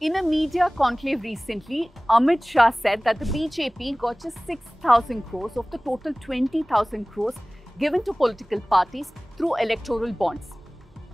In a media conclave recently, Amit Shah said that the BJP got just 6,000 crores of the total 20,000 crores given to political parties through electoral bonds.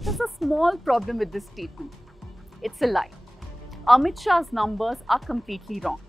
There's a small problem with this statement. It's a lie. Amit Shah's numbers are completely wrong.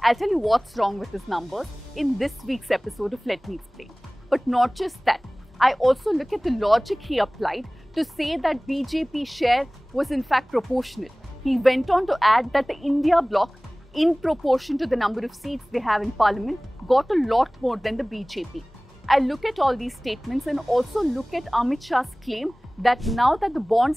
I'll tell you what's wrong with his numbers in this week's episode of Let Me Explain. But not just that, I also look at the logic he applied to say that BJP share was in fact proportionate. He went on to add that the India bloc, in proportion to the number of seats they have in parliament, got a lot more than the BJP. I look at all these statements and also look at Amit Shah's claim that now that the bond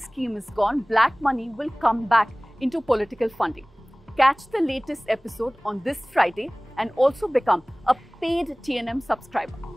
scheme is gone, black money will come back into political funding. Catch the latest episode on this Friday and also become a paid TNM subscriber.